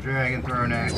Dragon thrownaxe.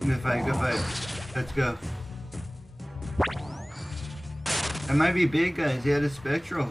Good fight, good fight. Let's go. That might be big, guys. He had a spectral.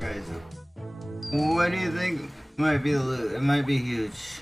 Guys, what do you think might be the loot? It might be huge.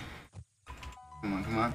Come on, come on.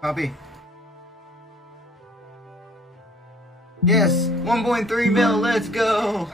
Copy. Yes, 1.3 mil, let's go!